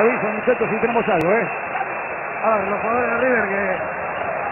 Me avisan muchachos si tenemos algo, ¿eh? A ver, los jugadores de River que...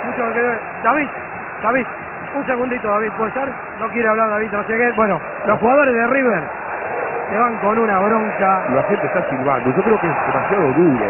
Mucho que... David, David, un segundito David, ¿puede ser? No quiere hablar David, no sé qué. Bueno, los jugadores de River se van con una bronca. La gente está silbando. Yo creo que es demasiado duro.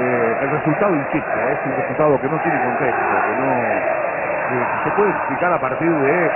Eh, el resultado, insisto, es un resultado que no tiene contexto, que no eh, se puede explicar a partir de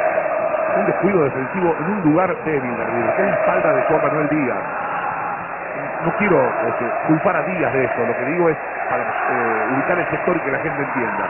un descuido defensivo en un lugar débil de River, que es la espalda de Juan Manuel Díaz. No quiero este, culpar a Díaz de esto, lo que digo es para eh, ubicar el sector y que la gente entienda.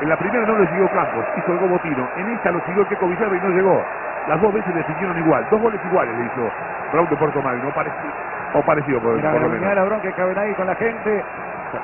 En la primera no lo siguió Campos, hizo el Gobotino. En esta lo siguió Keco Villalba y no llegó. Las dos veces definieron igual. Dos goles iguales le hizo Raúl de Puerto Magno. Parecido, o parecido por, Mira, por lo menos. la bronca que caben ahí con la gente,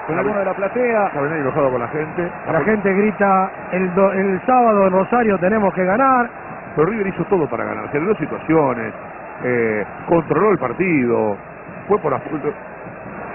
con alguno de la platea. Bien enojado con la gente. La gente grita, el, do- el sábado en Rosario tenemos que ganar. Pero River hizo todo para ganar. Generó situaciones, eh, controló el partido. Fue por la...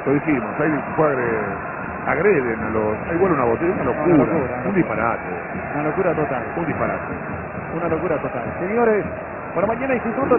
Lo dijimos, ahí fue agre- agreden a los... Ahí vuelve una botella, una locura, Una locura, un disparate, Una locura total. un disparate. Una locura total. Señores, para mañana Instituto...